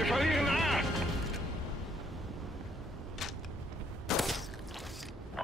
Wir verlieren A.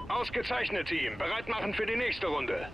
Ausgezeichnet, Team. Bereit machen für die nächste Runde.